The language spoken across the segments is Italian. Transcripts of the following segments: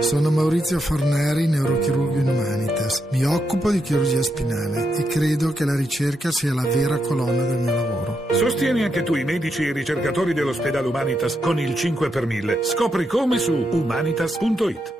Sono Maurizio Forneri, neurochirurgo in Humanitas. Mi occupo di chirurgia spinale e credo che la ricerca sia la vera colonna del mio lavoro. Sostieni anche tu i medici e i ricercatori dell'ospedale Humanitas con il 5 per 1000. Scopri come su humanitas.it.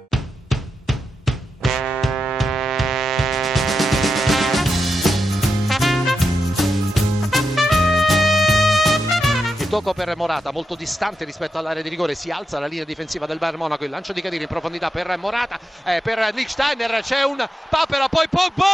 tocco per Morata, molto distante rispetto all'area di rigore, si alza la linea difensiva del Bayern Monaco, il lancio di Cadiri in profondità per Morata, eh, per Lichsteiner c'è un papera, poi Pogba!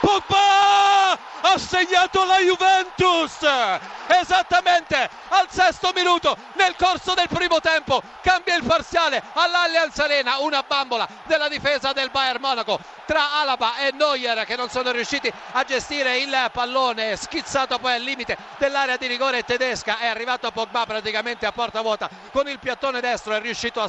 Pogba! Ha segnato la Juventus! Esattamente al sesto minuto nel corso del primo tempo cambia il parziale all'Allianz Arena, una bambola della difesa del Bayern Monaco tra Alaba e Neuer che non sono riusciti a gestire il pallone schizzato poi al limite dell'area di rigore tedesca è arrivato Pogba praticamente a porta vuota con il piattone destro è riuscito a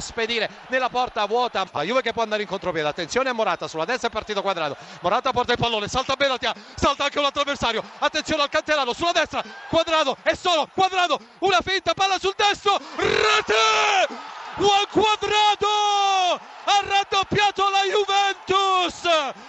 spedire nella porta vuota. La Juve che può andare in contropiede attenzione a Morata sulla destra è partito quadrato Morata porta il pallone salta Benatia salta anche un altro avversario attenzione al canterano sulla destra quadrato è solo quadrato una finta palla sul destro rete! Juan Quadrado! Ha raddoppiato la Juventus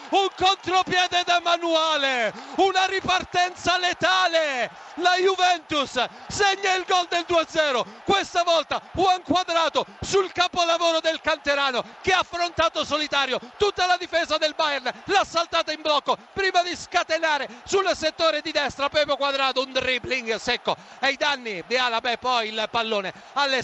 un contropiede da manuale una ripartenza letale. La Juventus segna il gol del 2-0 questa volta Juan Quadrato sul capolavoro del canterano che ha affrontato solitario tutta la difesa del Bayern. L'ha saltata in blocco prima di scatenare sul settore di destra. Pepe Quadrato un dribbling secco. Ai danni di Alabè poi il pallone alle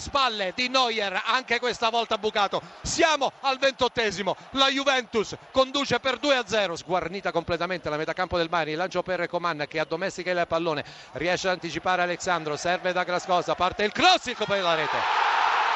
spalle di Neuer anche questa volta bucato. Siamo al ventottesimo. La Juventus conduce per 2-0 sguarnita completamente la metacampo del Bayern il lancio per Coman che addomestica il pallone riesce ad anticipare Alexandro serve da Grascosa parte il cross il colpo della rete.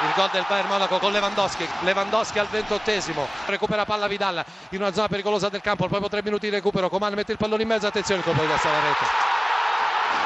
Il gol del Bayern Monaco con Lewandowski Lewandowski al ventottesimo recupera palla Vidal in una zona pericolosa del campo proprio tre minuti di recupero Coman mette il pallone in mezzo attenzione il colpo di testa alla rete.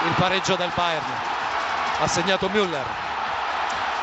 Il pareggio del Bayern ha segnato Müller.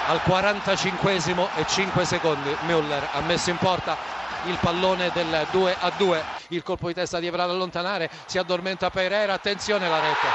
Al 45 e 5 secondi Müller ha messo in porta il pallone del 2 a 2 il colpo di testa di Evra ad allontanare si addormenta Pereira attenzione la rete.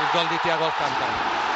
Il gol di Tiago Alcantara.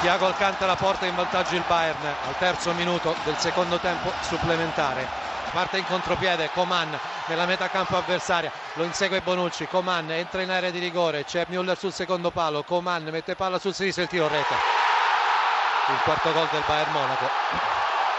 Tiago Alcantara porta in vantaggio il Bayern al terzo minuto del secondo tempo supplementare. Parte in contropiede Coman nella metà campo avversaria. Lo insegue Bonucci Coman entra in area di rigore c'è Müller sul secondo palo Coman mette palla sul sinistro il tiro rete. Il quarto gol del Bayern Monaco.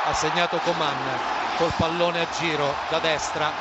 Ha segnato Coman col pallone a giro da destra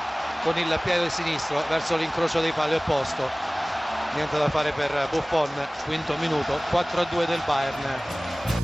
con il piede sinistro verso l'incrocio dei pali opposto. Niente da fare per Buffon quinto minuto 4 a 2 del Bayern